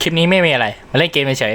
คลิปนี้ไม่มีอะไร มาเล่นเกมเฉย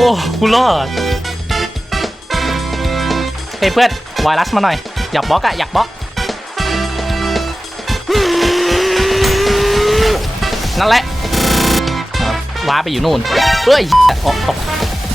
อ้กูรอดเฮ้ยเพื่อนไวรัสมาหน่อย อยากบล็อกอะอยากบล็อก นั่นแหละครับว้าไปอยู่นู่นเฮ้ยอ๋อตก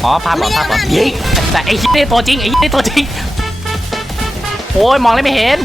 อ๋อพาบอลพาบอลยิงแต่ไอ้ยี่นี่ตัวจริงไอ้ยี่นี่ตัวจริง โอ้ยมองเลยไม่เห็น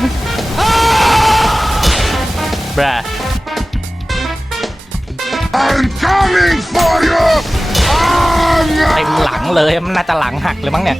บรา I'm coming for you! เต็มหลังเลยมันน่าจะหลังหักเลยมั้งเนี่ย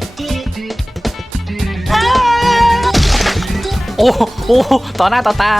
โอ้โอ้ต่อหน้าต่อตา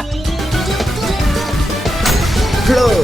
เพลิง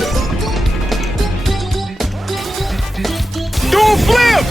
Do flip!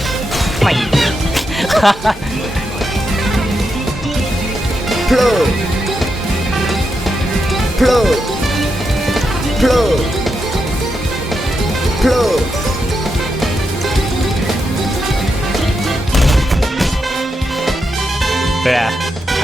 ไม่เพลิงเพลิงเพลิงเพลิ เบื่อ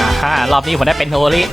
อ่าฮะรอบนี้ผมได้เป็นโฮลี่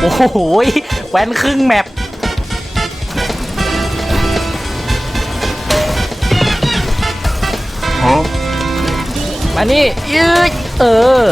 โอ้โหยแวนครึ่งแมปมานี่ยืดเออ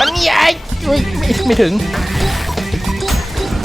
มันใหญ่อุ๊ยไม่ไม่ถึง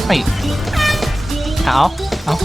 ไม่เอาเอา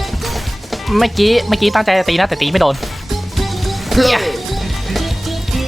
เมื่อกี้ เมื่อกี้ตั้งใจจะตีนะ แต่ตีไม่โดนเพ ลิง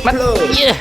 มันเพลิงเยอะ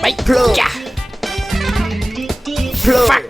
ไปเพลิงจ้ะเพลิงฟัก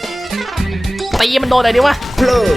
ตีมันโดนอะไรดีวะเพลิง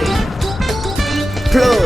เพลิง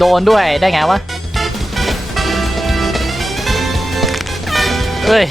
โดนด้วยได้ไงวะเอ้ย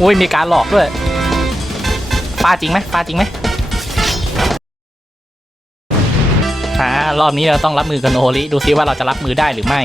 อุ้ยมีการหลอกด้วย ปาจริงไหมปาจริงไหมอ่ารอบนี้เราต้องรับมือกับโนโฮริดูซิว่าเราจะรับมือได้หรือไม่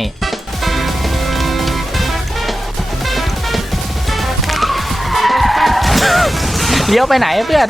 เลี้ยวไปไหนเพื่อน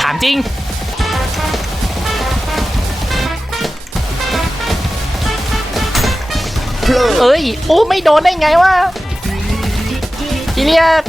ถามจริงเพลิงเอ้ย โอ้ ไม่โดนได้ไงวะ อีเลียด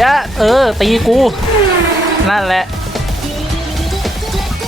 ยะเออ ตีกู นั่นแหละ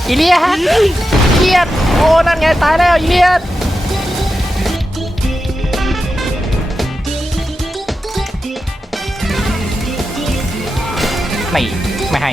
อีเลียดเลียดโอ้ นั่นไง ตายแล้ว อีเลียดไม่ ไม่ให้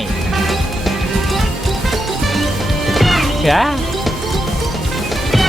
เดี๋ยว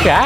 เดี๋ยว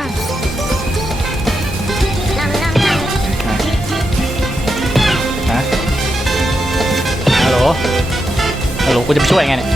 ฮัลโหลกูจะไปช่วยไงเนี่ย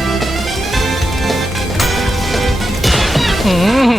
อืม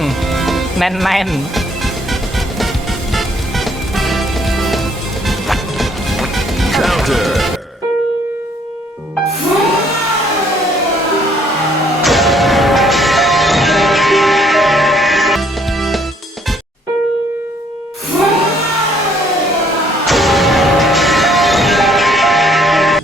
แน่นแน่น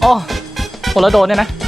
โอ้โหแล้วโดนเนี่ยนะ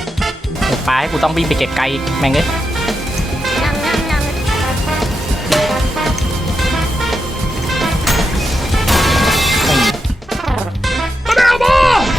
ปลาให้กูต้องวิ่งไปเก็บไกลแม่งเลย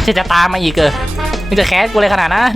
จะจะตามมาอีกเออมึงจะแคสกูเลยขนาดนั้น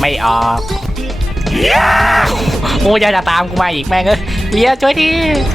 ไม่ออกโอ้ยจะตามกูมาอีกแม่งเอ้ยเลียช่วยที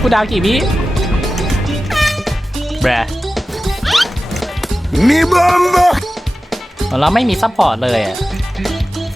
กูดาวกี่วิแบร Me bomba! เราไม่มีซัพพอร์ตเลยอะ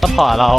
ซัพซัพพอร์ตเรา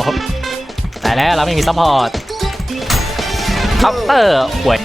แต่แล้วเราไม่มีซัพพอร์ตคัพเตอร์ห่วย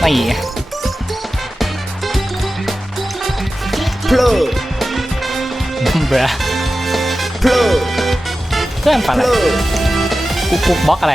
ไม่เพลอเบื่อเพลอเพื่อนฝันเพอะไรลอกุ๊กกุ๊กบล็อกอะไร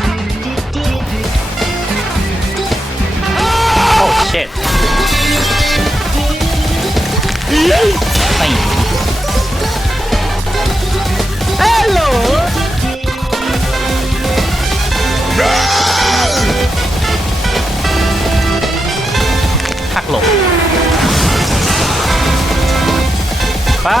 ป้า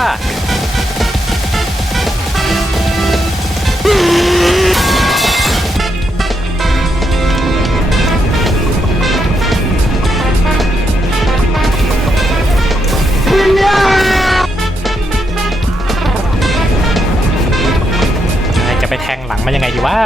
จะไปแทงหลังมันยังไงดีวะ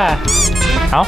เอา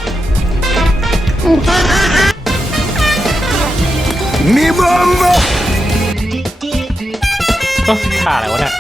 Mi mamma! เอ้าท่าอะไรวะเนี่ย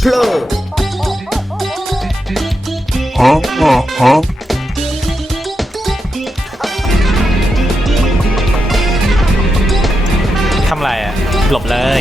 เพลอ Huh? Huh? Huh? ทำไรอะ หลบเลย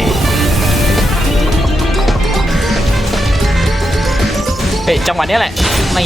เฮ้ยจังหวะเนี้ยแหละ ไม่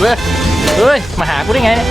เว้ยเฮ้ย มาหากูได้ไงเนี่ย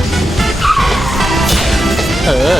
เออ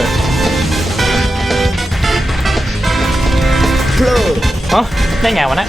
เพลอเอ้าได้ไงวะเนะ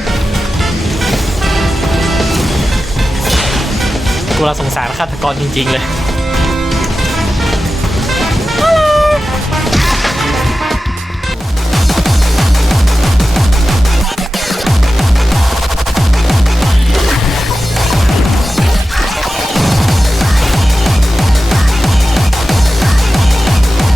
กูเราสงสารฆาตกรจริง ๆ เลย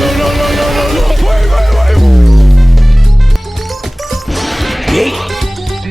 บ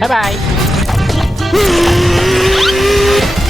๊ายบาย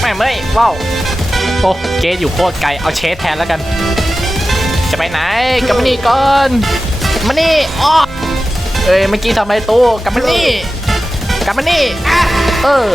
แม่เม่ว้าวโอ้เกสอยู่โคตรไกล เอาเชสแทนแล้วกัน จะไปไหนกลับมานี่ก่อนมานี่อ้อเอ้ยเมื่อกี้ทำอะไรตู้กลับมานี่กลับมานี่เออ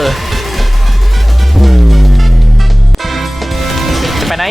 จะไปไหน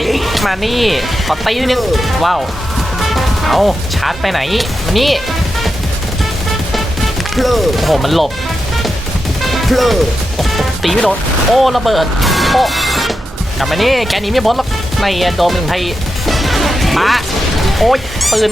มานี่ขอตีนิดนึงว้าว เอาชาร์จไปไหนมานี่เพลอโอ้โหมันหลบเพลอโอ้โหตีไม่โดนโอ้ระเบิดโอ้กลับมานี่แกหนีไม่พ้นหรอกในโดนหนึ่งทีมาโอ้ยปืน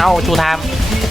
เอาชูทาม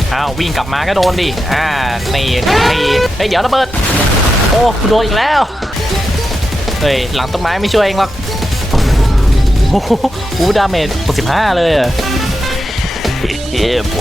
เอาวิ่งกลับมาก็โดนดิอ่านี่หนึ่งทีเฮ้ยเดี๋ยวระเบิดโอ้กูโดนอีกแล้วเฮ้ยหลังต้นไม้ไม่ช่วยเองหรอกโอ้โหกูดาเมจ65เลยอะ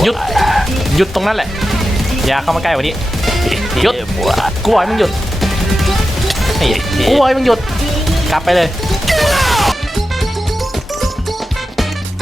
หยุดหยุดตรงนั้นแหละ อย่าเข้ามาใกล้กว่านี้หยุดกูบอกให้มึงหยุดไอ้กูบอกให้มึงหยุดกลับไปเลย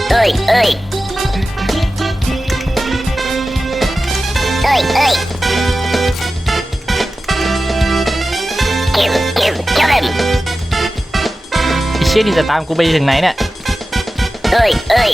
Oi, oi. Oi, oi. Kill, kill, kill him. ไอ้เชชี่ยนี่จะตามกูไปถึงไหนเนี่ยเอ้ยเอ้ย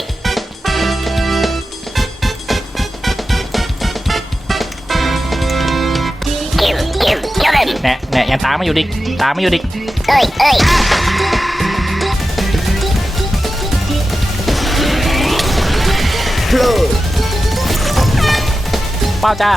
แน่แน่ยังตามมาอยู่ดิตามมาอยู่ดิเอ้ยเอ้ยเพลอเป้าจ้า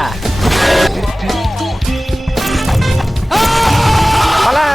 มาละ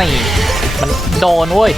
นี่มันโดนเว้ย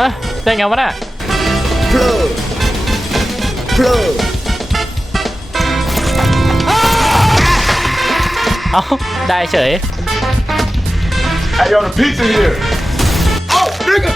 ฮ้ยได้ไงวะน่ะเพลอเพลอเอ้าได้เฉย Hey, yo, the pizza here. Oh, nigga.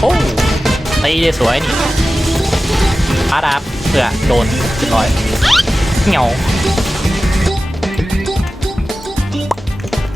โอ้ตีได้สวยนี่อาดาบเพื่อโดนเรียบร้อยเหงีย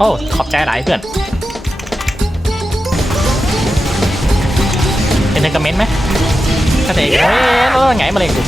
โอ้ ขอบใจหลายเพื่อนเป็นเอกเมนต์ไหมถ้าเด็กเฮ้ยแล้วไงมาเลยกู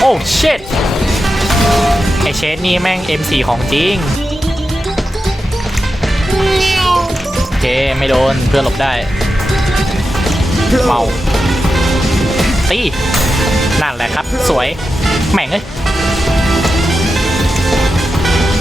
โอ้เชดไอเชดนี่แม่ง M4 ของจริงโอเค ไม่โดนเพื่อนหลบได้เพลอเมาตีนั่นแหละครับ สวย แม่งเอ้ย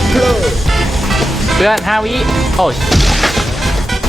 เพลอเพื่อนห้าวิ โอ้ย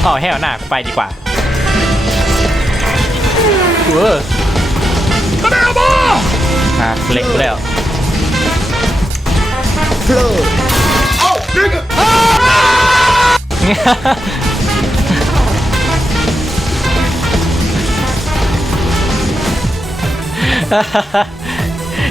อ๋อแห้วหน้ากูไปดีกว่าเอออะเล็กกูแล้วเพลอ Oh, nigga.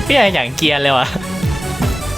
พี่ไออย่างเกรียนเลยวะ